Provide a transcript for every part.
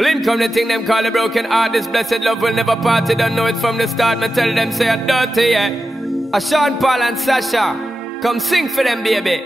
Well, in come the thing them call a broken heart. This blessed love will never part. They don't know it from the start. Me tell them say I'm dirty, yeah. A Sean Paul and Sasha, come sing for them, baby.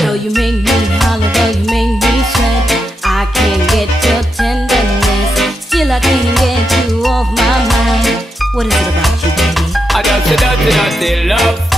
Though you make me holler, though you make me sweat, I can't get your tenderness. Still, I can't get you off my mind. What is it about you, baby? I dirty, dirty, dirty love.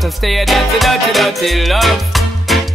Know I'm not a. Dirty, dirty, dirty love.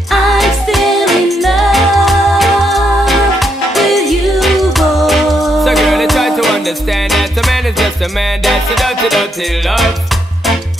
I'm still in love with you, boy. So, girl, they try to understand that a man is just a man. That's a dirty, dirty love.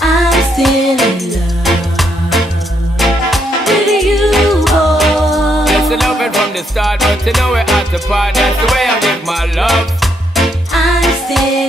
I'm still in love with you, boy. That's the loving from the start, but you know we're at the part. That's the way I give my love. I'm still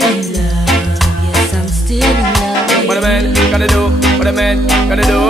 do, what a man gotta do.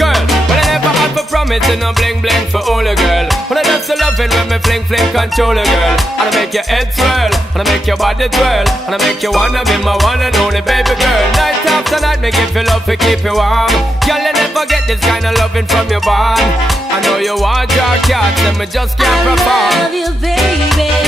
Girl, but I never had for promising no bling bling for all a girl. But I just love it when me fling fling control a girl. And I make your head swirl, and I make your body twirl, and I make you wanna be my one and only baby girl. Night after night, make you feel love to keep you warm. Girl, you never get this kind of loving from your bond. I know you want your cats, and me just can't I perform. love you, baby.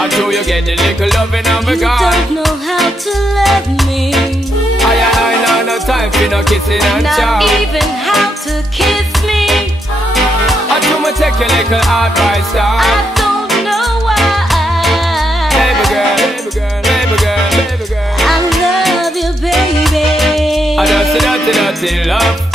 I know you get the little loving You a God. don't know how to love me. I and I know no time for no kissing and Not chow. even how to kiss me. I do me take your little advice I down. don't know why. Baby girl, baby girl, baby girl, baby girl. I love you, baby. I just a dirty, dirty love.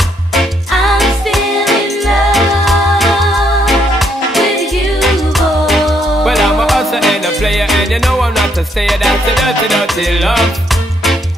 Player, and you know I'm not a stayer. That's a dirty, dirty love.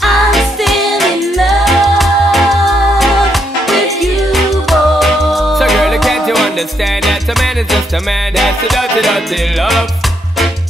I'm still in love with you, boy. So, girl, can't you understand that a man is just a man? That's a dirty, dirty love.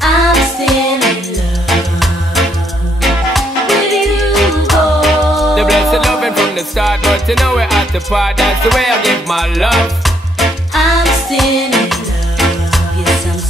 I'm still in love with you, boy. The blessed loving from the start, but you know we're at the part. That's the way I give my love. I'm still in love.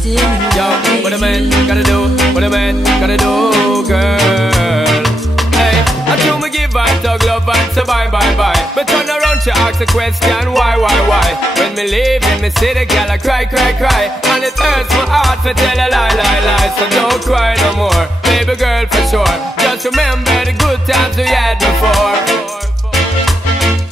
Still Yo, what a man gotta do, what a man gotta do, girl. Hey, I do me give I talk love and say bye bye bye. But turn around, she ask a question, why, why, why? When me leave in me city, girl, I cry, cry, cry. And it hurts my heart to tell a lie, lie, lie. So don't cry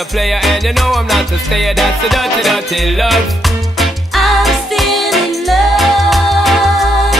a a player, and you know I'm not a stayer. That's the dirty, dirty love. I'm still in love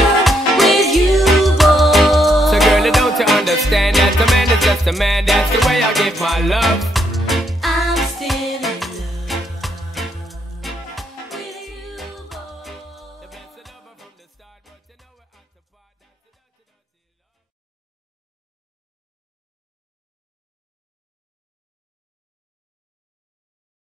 with you, boy. So girl, don't you understand that a man is just a man? That's the way I give my love.